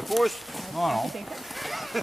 pouce. Non, non.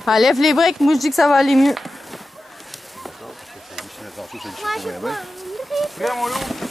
Ah, Enlève les briques, moi je dis que ça va aller mieux.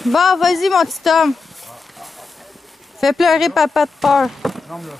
Bon, vas-y, mon petit homme. Fais pleurer papa de peur. Jambe là.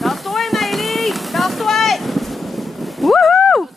Danse-toi, Maëlie! Danse-toi! Wouhou!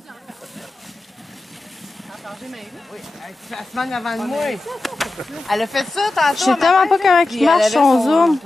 Avant de moi. Elle a fait ça tantôt. Je sais tellement pas comment il marche son zoom.